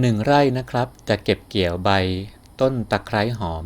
หนึ่งไร่นะครับ จะเก็บเกี่ยวใบต้นตะไคร้หอม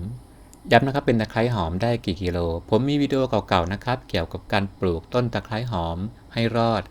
ย้ำนะครับเป็นตะไคร้หอมได้กี่กิโล ผมมีวิดีโอเก่าๆนะครับ เกี่ยวกับการปลูกต้นตะไคร้หอมให้รอด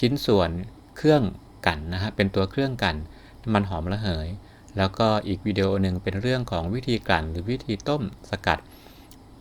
ชิ้นส่วนเครื่องกันนะฮะเป็นตัวเครื่องกันน้ำมันหอมระเหย แล้วก็อีกวิดีโอหนึ่งเป็นเรื่องของวิธีกลั่นหรือวิธีต้มสกัด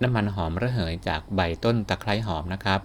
น้ำมันหอมระเหยจากใบต้นตะไคร้หอมนะครับ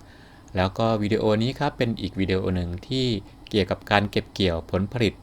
แล้วก็วิดีโอนี้ครับเป็นอีกวิดีโอหนึ่งที่เกี่ยวกับการเก็บเกี่ยวผลผลิต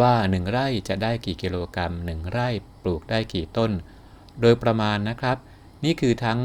ว่า 1 ไร่จะได้กี่กิโลกรัม 1 ไร่ปลูกได้กี่ต้น โดยประมาณนะครับ นี่คือทั้ง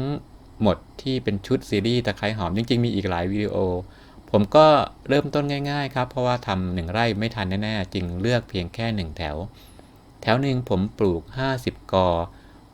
หมดที่เป็นชุดซีรีส์ตะไคร้หอม จริง ๆ มีอีกหลายวิดีโอ ผมก็เริ่มต้นง่าย ๆ ครับ เพราะว่าทำหนึ่งไร่ไม่ทันแน่ๆ จึงเลือกเพียงแค่ 1 แถว แถวหนึ่งผมปลูก 50 กอ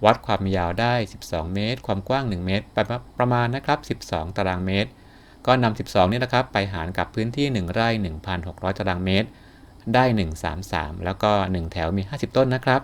วัดความยาวได้ 12 เมตร ความกว้าง 1 เมตรไปประมาณนะครับ 12 ตารางเมตร ก็นำ12 นี่นะครับ ไปหารกับพื้นที่ 1 ไร่ 1,600 ตารางเมตร ได้ 133 แล้วก็ 1 แถวมี 50 ต้นนะครับ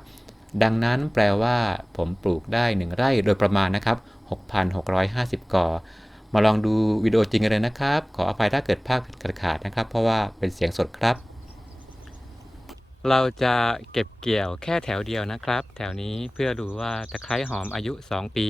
ดังนั้นแปลว่า ผมปลูกได้ 1 ไร่โดยประมาณนะครับ 6,650 กอ มาลองดูวิดีโอจริงกันเลยนะครับ ขออภัยถ้าเกิดภาพผิดกระขาดนะครับ เพราะว่าเป็นเสียงสดครับ เราจะเก็บเกี่ยวแค่แถวเดียวนะครับ แถวนี้เพื่อดูว่าตะไคร้หอมอายุ 2 ปี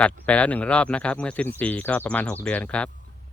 ตัดไปแล้วหนึ่งรอบนะครับ เมื่อสิ้นปีก็ประมาณ 6 เดือนครับ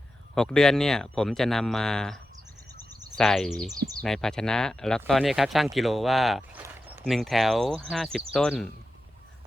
6 เดือนเนี่ยผมจะนำมา ใส่ในภาชนะ แล้วก็เนี่ยครับช่างกิโลว่า 1 แถว 50 ต้น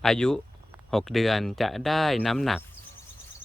อายุ 6 เดือนจะได้น้ำหนัก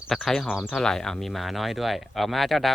ตะไคร้หอมเท่าไหร่เอามีหมาน้อยด้วย ออกมาเจ้าด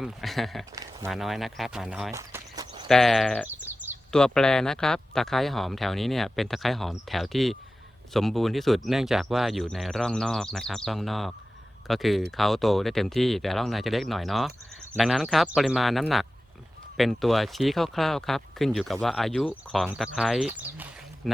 ำหมาน้อยนะครับหมาน้อย แต่ตัวแปรนะครับตะไคร้หอมแถวนี้เนี่ยเป็นตะไคร้หอมแถวที่สมบูรณ์ที่สุดเนื่องจากว่าอยู่ในร่องนอกนะครับ ร่องนอก ก็คือเขาโตได้เต็มที่แต่ร่องในจะเล็กหน่อยเนาะดังนั้นครับปริมาณน้ำหนัก เป็นตัวชี้คร่าวๆครับ ขึ้นอยู่กับว่าอายุของตะไคร้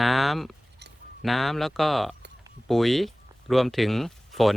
น้ำน้ำแล้วก็ปุ๋ยรวมถึงฝน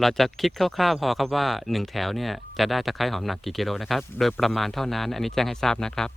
เราจะคิดคร่าวๆพอครับว่า 1 แถวเนี่ยจะได้ตะไคร้หอมหนักกี่กิโลนะครับ โดยประมาณเท่านั้น อันนี้แจ้งให้ทราบนะครับ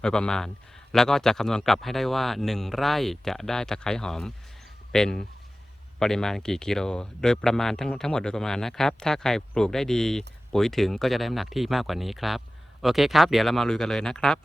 โดยประมาณ แล้วก็จะคำนวณกลับให้ได้ว่า 1 ไร่จะได้ตะไคร้หอมเป็นปริมาณกี่กิโล โดยประมาณทั้งทั้งหมดโดยประมาณนะครับ ถ้าใครปลูกได้ดีปุ๋ยถึงก็จะได้น้ำหนักที่มากกว่านี้ครับ โอเคครับ เดี๋ยวเรามาลุยกันเลยนะครับ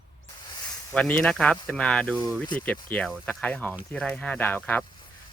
วันนี้นะครับจะมาดูวิธีเก็บเกี่ยวตะไคร้หอมที่ไร่ 5 ดาวครับ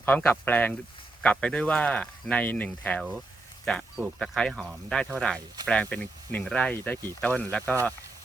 พร้อมกับแปลงกลับไปด้วยว่าใน 1 แถวจะปลูกตะไคร้หอมได้เท่าไหร่ แปลงเป็น 1 ไร่ได้กี่ต้น แล้วก็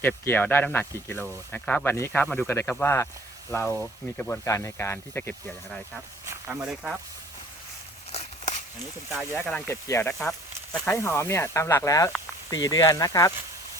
เก็บเกี่ยวได้น้ำหนักกี่กิโลนะครับ วันนี้ครับมาดูกันเลยครับว่า เรามีกระบวนการในการที่จะเก็บเกี่ยวอย่างไรครับตามมาเลยครับ อันนี้คุณตาแย้กำลังเก็บเกี่ยวนะครับตะไคร้หอมเนี่ยตามหลักแล้ว 4 เดือนนะครับ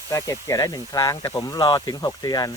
จะเก็บเกี่ยวได้หนึ่งครั้ง แต่ผมรอถึง 6 เดือน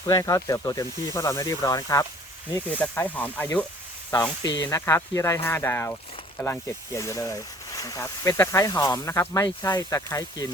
เพื่อให้เขาเติบโตเต็มที่เพราะเราไม่รีบร้อนครับ นี่คือตะไคร้หอมอายุ 2 ปีนะครับ ที่ไร่ 5 ดาวกำลังเก็บเกี่ยวอยู่เลยนะครับเป็นตะไคร้หอมนะครับ ไม่ใช่ตะไคร้กิน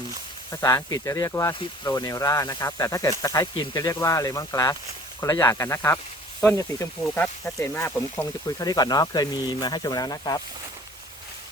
ภาษาอังกฤษจะเรียกว่าซิโตรเนรานะครับ แต่ถ้าเกิดตะไคร้กินจะเรียกว่าเลมอนกลาสคนละอย่างกันนะครับ ต้นจะสีชมพูครับชัดเจนมากผมคงจะคุยเท่านี้ก่อนเนาะเคยมีมาให้ชมแล้วนะครับ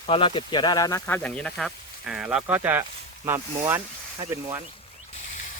พอเราเก็บเกี่ยวได้แล้วนะครับ อย่างนี้นะครับอ่าเราก็จะมาม้วนให้เป็นม้วน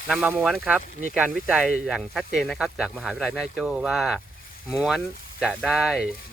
นำมาม้วนครับ มีการวิจัยอย่างชัดเจนนะครับ จากมหาวิทยาลัยแม่โจ้ว่า ม้วนจะได้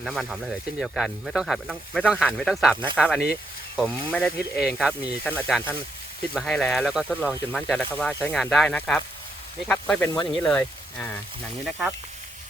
น้ำมันหอมระเหยเช่นเดียวกัน ไม่ต้องหั่นไม่ต้องไม่ต้องหั่นไม่ต้องสับนะครับ อันนี้ผมไม่ได้คิดเองครับ มีท่านอาจารย์ท่านคิดมาให้แล้ว แล้วก็ทดลองจนมั่นใจแล้วครับว่าใช้งานได้นะครับ นี่ครับก็เป็นม้วนอย่างนี้เลย อ่า อย่างนี้นะครับ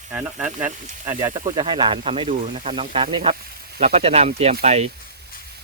อ่านั้นนั้นเดี๋ยวจะกูจะให้หลานทำให้ดูนะครับ น้องกั๊กนี่ครับ เราก็จะนำเตรียมไป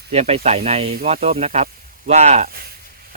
เตรียมไปใส่ในหม้อต้มนะครับ ว่า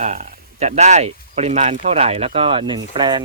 อ่า จะได้ปริมาณเท่าไหร่ แล้วก็หนึ่งแปลง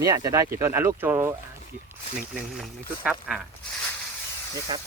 เนี่ยจะได้กี่ต้นอะลูกโชว์หนึ่งหนึ่งหนึ่งหนึ่งชุดครับ อ่านี่ครับ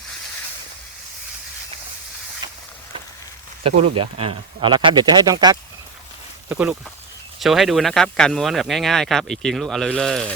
สักครู่ลูกเดี๋ยวอ่าเอาละครับเดี๋ยวจะให้น้องกั๊กสักครู่ลูกโชว์ให้ดูนะครับ การม้วนแบบง่ายๆครับ อีกทีลูกเอาเลยเลย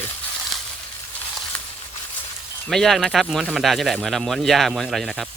ไม่ยากนะครับม้วนธรรมดานี่แหละเหมือนเราม้วนหญ้าม้วนอะไรนี่นะครับ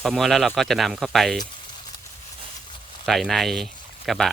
พอม้วนแล้วเราก็จะนำเข้าไป ใส่ในกระบะ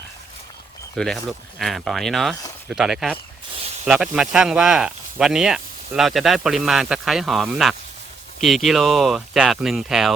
ดูเลยครับลูก อ่า ประมาณนี้เนาะ ดูต่อเลยครับ เราก็จะมาชั่งว่าวันนี้เราจะได้ปริมาณตะไคร้หอมหนัก กี่กิโลจากหนึ่งแถว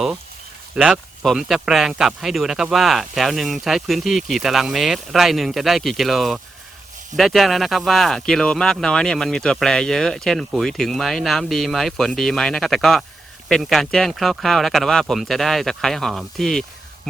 แล้วผมจะแปลงกลับให้ดูนะครับว่าแถวหนึ่งใช้พื้นที่กี่ตารางเมตร ไร่หนึ่งจะได้กี่กิโล ได้แจ้งแล้วนะครับว่ากิโลมากน้อยเนี่ยมันมีตัวแปรเยอะ เช่น ปุ๋ยถึงไหมน้ำดีไหมฝนดีไหมนะครับ แต่ก็เป็นการแจ้งคร่าวๆ แล้วกันว่าผมจะได้ตะไคร้หอมที่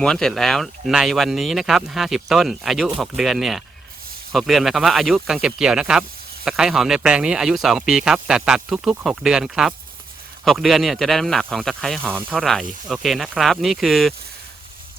ม้วนเสร็จแล้วในวันนี้นะครับ 50 ต้นอายุ 6 เดือนเนี่ย6เดือนหมายความว่าอายุการเก็บเกี่ยวนะครับตะไคร้หอมในแปลงนี้อายุ 2 ปีครับ แต่ตัดทุก ๆ 6 เดือนครับ 6 เดือนเนี่ยจะได้น้ำหนักของตะไคร้หอมเท่าไหร่โอเคนะครับ นี่คือ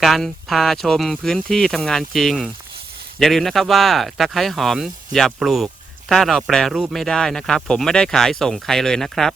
การพาชมพื้นที่ทำงานจริง อย่าลืมนะครับว่าตะไคร้หอมอย่าปลูก ถ้าเราแปรรูปไม่ได้นะครับ ผมไม่ได้ขายส่งใครเลยนะครับ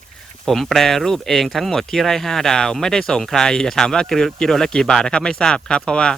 ผมแปรรูปเองทั้งหมดที่ไร่ห้าดาว ไม่ได้ส่งใครอย่าถามว่ากิโลละกี่บาทนะครับไม่ทราบครับ เพราะว่า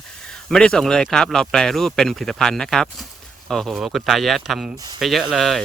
ไม่ได้ส่งเลยครับ เราแปรรูปเป็นผลิตภัณฑ์นะครับ โอ้โห คุณตาแย้ทำไปเยอะเลย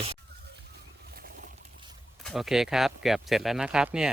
โอเคครับ เกือบเสร็จแล้วนะครับเนี่ย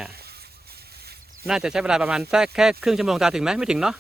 น่าจะใช้เวลาประมาณแค่แค่ครึ่งชั่วโมงตาถึงไหมไม่ถึงเนาะ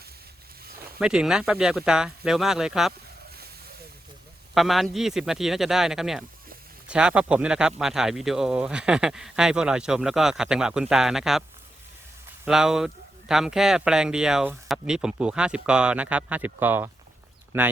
ไม่ถึงนะแป๊บเดียวคุณตาเร็วมากเลยครับ ประมาณ 20 นาทีน่าจะได้นะครับเนี่ย ช้าเพราะผมนี่แหละครับ มาถ่ายวิดีโอ ให้พวกเราชมแล้วก็ขัดจังหวะคุณตานะครับ เราทำแค่แปลงเดียวครับนี้ผมปลูก 50 กอนะครับ 50 กอใน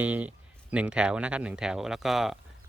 หนึ่งแถวนะครับหนึ่งแถว แล้วก็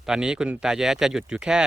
ตอนนี้คุณตาแย้จะหยุดอยู่แค่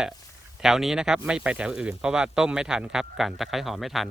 แถวนี้นะครับ ไม่ไปแถวอื่น เพราะว่าต้มไม่ทันครับกลั่นตะไคร้หอมไม่ทัน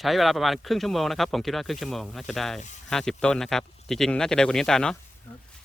ใช้เวลาประมาณครึ่งชั่วโมงนะครับ ผมคิดว่าครึ่งชั่วโมงน่าจะได้ 50 ต้นนะครับ จริงๆ น่าจะเร็วกว่านี้ตาเนาะ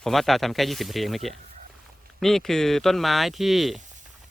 ผมว่าตาทำแค่ 20นาทีเองเมื่อกี้ นี่คือต้นไม้ที่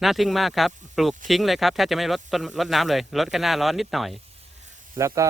น่าทึ่งมากครับ ปลูกทิ้งเลยครับแทบจะไม่ลดต้นลดน้ำเลยลดกันหน้าร้อนนิดหน่อย แล้วก็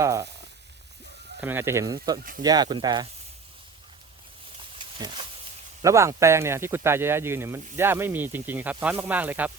ทำยังไงจะเห็นต้นหญ้าคุณตา ระหว่างแปลงเนี่ยที่คุณตาจะยืนเนี่ยมันหญ้าไม่มีจริง ๆ ครับน้อยมากๆเลยครับ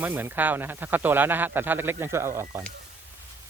ไม่เหมือนข้าวนะฮะถ้าเขาโตแล้วนะฮะแต่ถ้าเล็กๆยังช่วยเอาออกก่อน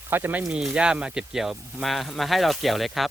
เขาจะไม่มีหญ้ามาเก็บเกี่ยวมามาให้เราเกี่ยวเลยครับ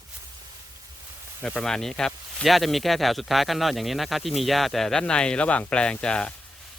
โดยประมาณนี้ครับหญ้าจะมีแค่แถวสุดท้ายข้างนอกอย่างนี้นะครับที่มีหญ้าแต่ด้านในระหว่างแปลงจะ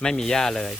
ไม่มีหญ้าเลย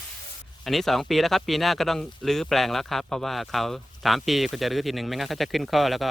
อันนี้สองปีแล้วครับ ปีหน้าก็ต้องรื้อแปลงแล้วครับ เพราะว่าเขาสามปีก็จะรื้อทีหนึ่งไม่งั้นเขาจะขึ้นข้อแล้วก็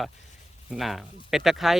น่าเป็นตะไคร้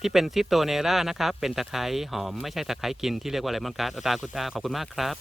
ที่เป็นซิโตเนร่านะครับ เป็นตะไคร้หอมไม่ใช่ตะไคร้กินที่เรียกว่าเลมอนการ์ดอตาคุตาขอบคุณมากครับ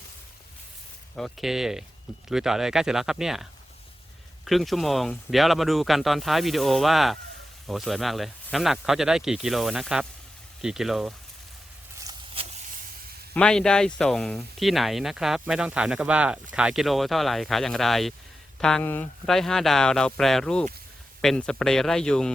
โอเคลุยต่อเลยใกล้เสร็จแล้วครับเนี่ย ครึ่งชั่วโมง เดี๋ยวเรามาดูกันตอนท้ายวิดีโอว่า อ้สวยมากเลย น้ำหนักเขาจะได้กี่กิโลนะครับ กี่กิโล ไม่ได้ส่งที่ไหนนะครับ ไม่ต้องถามนะครับว่าขายกิโลเท่าไหร่ขายอย่างไร ทางไร่ห้าดาวเราแปรรูปเป็นสเปรย์ไร่ยุง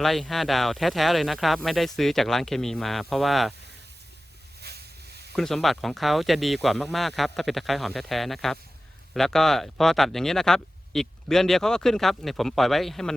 ไร่ห้าดาวแท้ๆเลยนะครับ ไม่ได้ซื้อจากร้านเคมีมา เพราะว่า คุณสมบัติของเขาจะดีกว่ามากๆครับ ถ้าเป็นตะไคร้หอมแท้ๆนะครับ แล้วก็พอตัดอย่างนี้นะครับ อีกเดือนเดียวเขาก็ขึ้นครับเนี่ยผมปล่อยไว้ให้มัน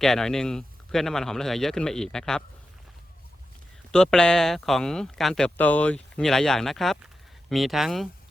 แก่หน่อยนึงเพื่อน้ำมันหอมระเหยเยอะขึ้นมาอีกนะครับ ตัวแปรของการเติบโตมีหลายอย่างนะครับ มีทั้ง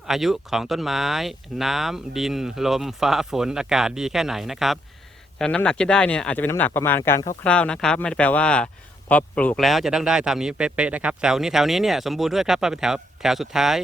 อายุของต้นไม้ น้ำดิน ลม ฟ้าฝนอากาศดีแค่ไหนนะครับฉะนั้นน้ำหนักที่ได้เนี่ยอาจจะเป็นน้ำหนักประมาณการคร่าวๆนะครับ ไม่ได้แปลว่าพอปลูกแล้วจะต้องได้ตามนี้เป๊ะๆนะครับแถวนี้แถวนี้เนี่ยสมบูรณ์ด้วยครับเป็นแถวแถวสุดท้าย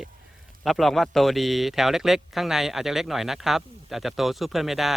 รับรองว่าโตดีแถวเล็ก ๆ ข้างในอาจจะเล็กหน่อยนะครับอาจจะโตสู้เพื่อนไม่ได้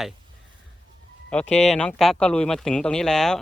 โอเค น้องกั๊กก็ลุยมาถึงตรงนี้แล้ว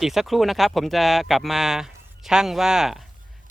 อีกสักครู่นะครับ ผมจะกลับมาชั่งว่า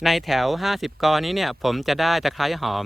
ในแถว 50 กอนี้เนี่ย ผมจะได้ตะไคร้หอม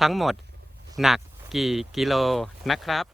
ทั้งหมดหนักกี่กิโลนะครับ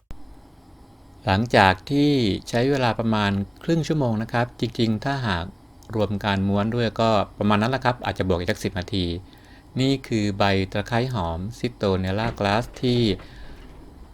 หลังจากที่ใช้เวลาประมาณครึ่งชั่วโมงนะครับ จริงๆ ถ้าหากรวมการม้วนด้วยก็ประมาณนั้นแหละครับ อาจจะบวกอีกสักสินาที นี่คือใบตะไคร้หอมซิโตเนล่ากลาสที่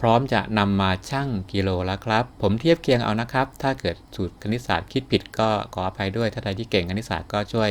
พร้อมจะนำมาชั่งกิโลแล้วครับ ผมเทียบเคียงเอานะครับ ถ้าเกิดสูตรคณิตศาสตร์คิดผิดก็ขออภัยด้วย ถ้าใครที่เก่งคณิตศาสตร์ก็ช่วย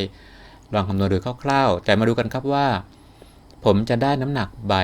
ลองคำนวณดูคร่าวๆ แต่มาดูกันครับว่า ผมจะได้น้ำหนักใบ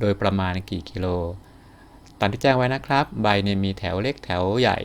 โดยประมาณกี่กิโล ตามที่แจ้งไว้นะครับ ใบเนี่ยมีแถวเล็กแถวใหญ่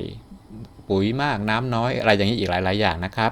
ปุ๋ยมากน้ำน้อยอะไรอย่างนี้อีกหลาย ๆ อย่างนะครับ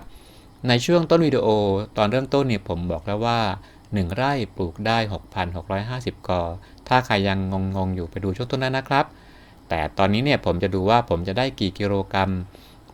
ในช่วงต้นวิดีโอตอนเริ่มต้นเนี่ยผมบอกแล้วว่า 1 ไร่ปลูกได้ 6,650 กอ ถ้าใครยังงงๆอยู่ไปดูช่วงต้นนั้นนะครับ แต่ตอนนี้เนี่ยผมจะดูว่าผมจะได้กี่กิโลกรัม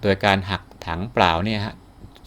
โดยการหักถังเปล่าเนี่ยฮะ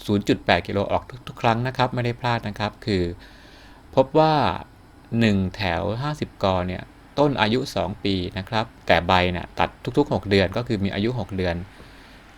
0.8 กิโลออกทุกๆ ครั้งนะครับ ไม่ได้พลาดนะครับ คือ พบว่า 1 แถว 50 กอเนี่ย ต้นอายุ 2 ปีนะครับ แต่ใบเนี่ยตัดทุก ๆ 6 เดือนก็คือมีอายุ 6 เดือน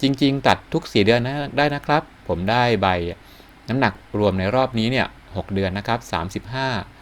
จริง ๆ ตัดทุก 4 เดือนนะได้นะครับ ผมได้ใบน้ำหนักรวมในรอบนี้เนี่ย 6 เดือนนะครับ 35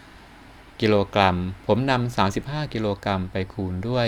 กิโลกรัม ผมนำ35 กิโลกรัมไปคูณด้วย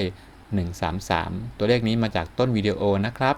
133 ตัวเลขนี้มาจากต้นวิดีโอนะครับ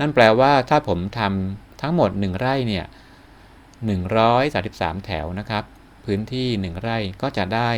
นั่นแปลว่าถ้าผมทำทั้งหมด 1 ไร่เนี่ย133 แถวนะครับ พื้นที่ 1 ไร่ก็จะได้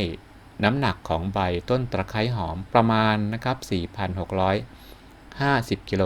น้ำหนักของใบต้นตะไคร้หอมประมาณนะครับ 4,650 กิโล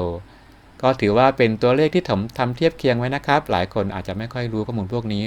ก็ถือว่าเป็นตัวเลขที่ผมทำเทียบเคียงไว้นะครับ หลายคนอาจจะไม่ค่อยรู้ข้อมูลพวกนี้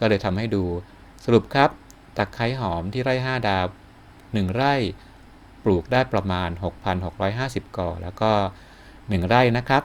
ก็เลยทำให้ดูสรุปครับ ตะไคร้หอมที่ไร่ 5 ดาว 1 ไร่ปลูกได้ประมาณ 6,650ก่อแล้วก็ 1 ไร่นะครับ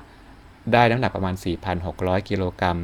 ได้น้ำหนักประมาณ 4,600 กิโลกรัม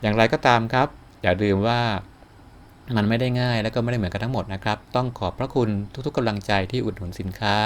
อย่างไรก็ตามครับ อย่าลืมว่ามันไม่ได้ง่ายและก็ไม่ได้เหมือนกันทั้งหมดนะครับ ต้องขอบพระคุณทุกๆกำลังใจที่อุดหนุนสินค้า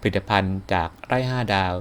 ผลิตภัณฑ์จากไร่ 5 ดาว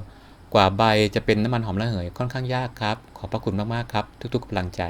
กว่าใบจะเป็นน้ำมันหอมระเหยค่อนข้างยากครับ ขอบพระคุณมากๆครับ ทุกๆกำลังใจ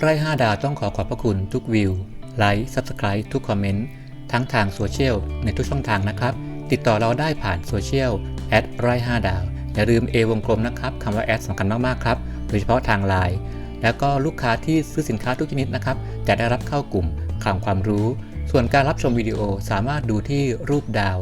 ไร่ 5 ดาวต้องขอขอบพระคุณทุกวิว ไลค์ Subscribe ทุกคอมเมนต์ทั้งทางโซเชียลในทุกช่องทางนะครับ ติดต่อเราได้ผ่านโซเชียลแอดไร่5ดาว อย่าลืม A วงกลมนะครับคำว่าแอดสำคัญมากๆครับ โดยเฉพาะทางไลน์แล้วก็ลูกค้าที่ซื้อสินค้าทุกชนิดนะครับ จะได้รับเข้ากลุ่มข่าวความรู้ ส่วนการรับชมวิดีโอสามารถดูที่รูปดาว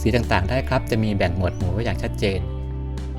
สีต่างๆ ได้ครับ จะมีแบ่งหมวดหมู่ไว้อย่างชัดเจน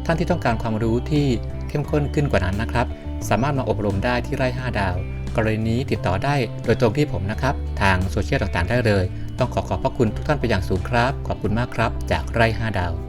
ท่านที่ต้องการความรู้ที่เข้มข้นขึ้นกว่านั้นนะครับ สามารถมาอบรมได้ที่ไร่5ดาว กรณีนี้ติดต่อได้โดยตรงที่ผมนะครับ ทางโซเชียลต่างๆได้เลย ต้องขอขอบพระคุณทุกท่านไปอย่างสูงครับ ขอบคุณมากครับ จากไร่5ดาว